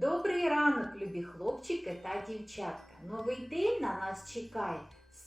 Добрий ранок, любі хлопчики та дівчатка. Новий день на нас чекає.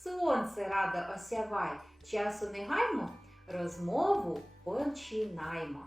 Сонце радо осявай. Часу не гаймо, розмову починаймо.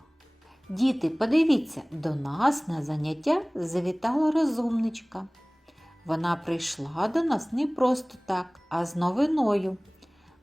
Діти, подивіться, до нас на заняття завітала розумничка. Вона прийшла до нас не просто так, а з новиною.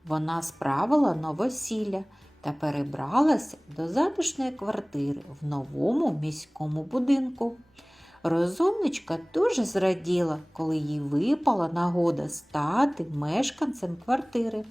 Вона справила новосілля та перебралася до затишної квартири в новому міському будинку. Розумничка дуже зраділа, коли їй випала нагода стати мешканцем квартири.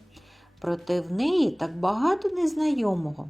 Проте в неї так багато незнайомого.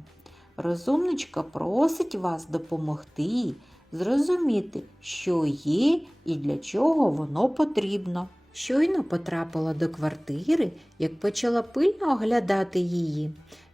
Розумничка просить вас допомогти зрозуміти, що є і для чого воно потрібно. Щойно потрапила до квартири, як почала пильно оглядати її.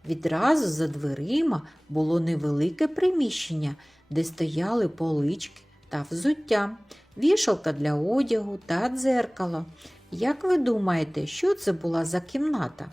Відразу за дверима було невелике приміщення, де стояли полички та взуття, вішалка для одягу та дзеркало. Як ви думаєте, що це була за кімната?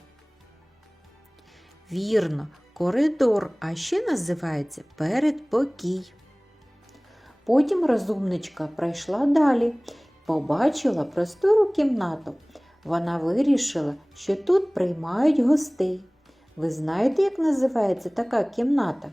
Вірно, коридор, а ще називається передпокій. Потім розумничка пройшла далі, побачила простору кімнату. Вона вирішила, що тут приймають гостей. Ви знаєте, як називається така кімната?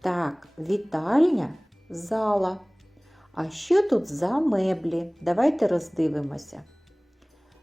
Так, вітальня, зала. А що тут за меблі? Давайте роздивимося.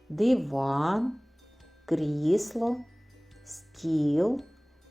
Диван, крісло, стіл,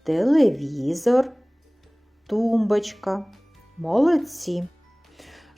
телевізор, тумбочка. Молодці.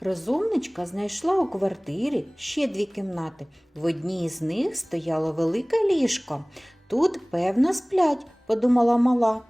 Розумничка знайшла у квартирі ще дві кімнати. В одній з них стояло велике ліжко. Тут, певно, сплять, подумала мала.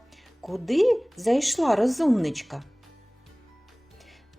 Куди зайшла розумничка?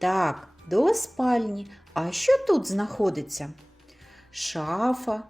Так, до спальні. А що тут знаходиться? Шафа,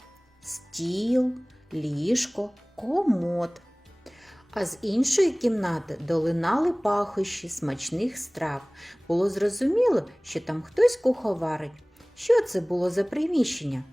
стіл, ліжко, комод. А з іншої кімнати долинали пахощі смачних страв. Було зрозуміло, що там хтось куховарить. Що це було за приміщення?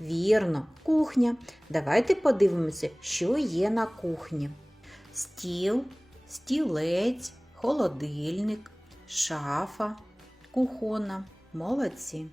Вірно, кухня. Давайте подивимося, що є на кухні. Стіл, стілець, холодильник, шафа, кухона. Молодці.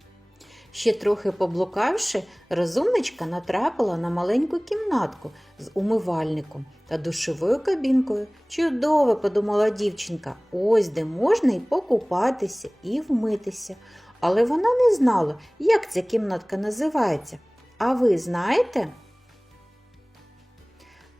Ще трохи поблукавши, розумничка натрапила на маленьку кімнатку з умивальником та душовою кабінкою. Чудово, подумала дівчинка, ось де можна і покупатися, і вмитися. Але вона не знала, як ця кімнатка називається. А ви знаєте?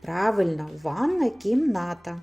Правильно, ванна кімната.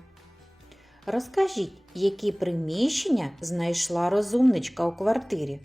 Розкажіть, які приміщення знайшла розумничка у квартирі?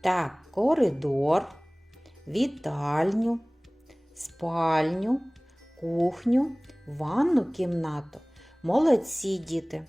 Так, коридор, вітальню, спальню, кухню, ванну кімнату. Молодці діти.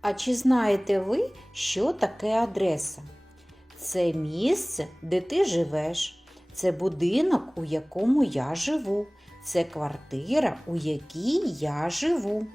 А чи знаєте ви, що таке адреса? Це місце, де ти живеш. Це будинок, у якому я живу. Це квартира, у якій я живу.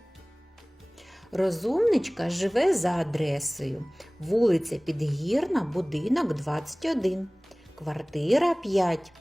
Розумничка живе за адресою. Вулиця Підгірна, будинок 21, квартира 5.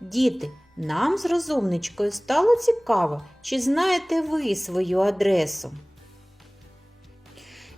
Діти, нам з розумничкою стало цікаво, чи знаєте ви свою адресу?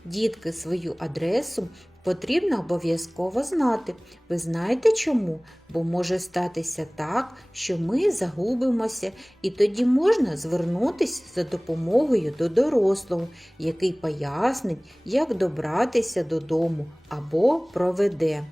Дітки, свою адресу потрібно обов'язково знати. Ви знаєте чому? Бо може статися так, що ми загубимося, і тоді можна звернутися за допомогою до дорослого, який пояснить, як добратися додому або проведе.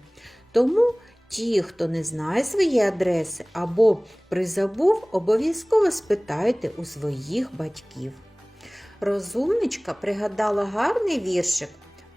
Тому ті, хто не знає свої адреси або призабув, обов'язково спитайте у своїх батьків. Розумничка пригадала гарний віршик.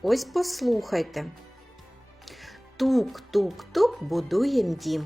Ось послухайте. Тук-тук-тук будуєм дім.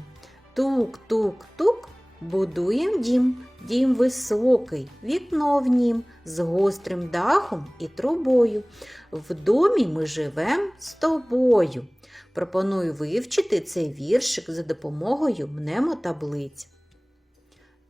Тук-тук-тук будуєм дім. Дім високий, вікно в нім, з гострим дахом і трубою. В домі ми живем з тобою. Пропоную вивчити цей віршик за допомогою мнемотаблиць.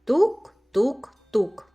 Тук-тук-тук.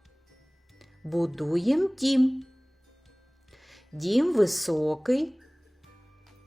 Будуєм дім. Дім високий,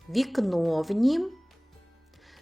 вікно в нім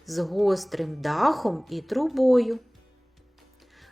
з гострим дахом і трубою.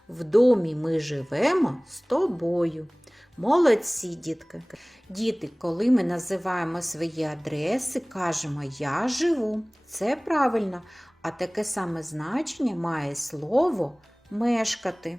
В домі ми живемо з тобою. Молодці, дітки. Діти, коли ми називаємо свої адреси, кажемо Я живу. Це правильно. А таке саме значення має слово мешкати.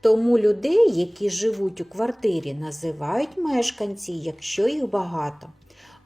Тому людей, які живуть у квартирі, називають мешканці, якщо їх багато,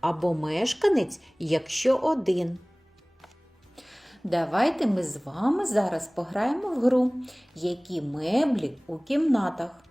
або мешканець, якщо один. Давайте ми з вами зараз пограємо в гру, які меблі у кімнатах.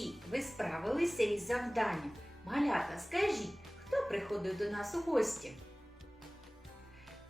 Молодці, ви справилися із завданням. Малята, скажіть, хто приходив до нас у гості?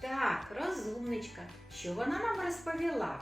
Так, розумничка, що вона нам розповіла?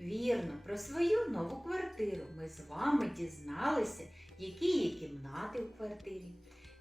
Вірно, про свою нову квартиру ми з вами дізналися, які є кімнати у квартирі,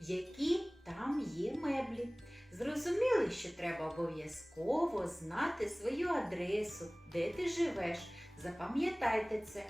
які там є меблі. Зрозуміли, що треба обов'язково знати свою адресу, де ти живеш. Запам'ятайте це.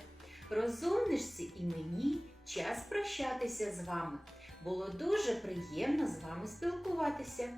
Розумничці і мені час прощатися з вами. Було дуже приємно з вами спілкуватися.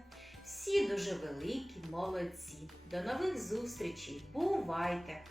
Всі дуже великі, молодці. До нових зустрічей. Бувайте!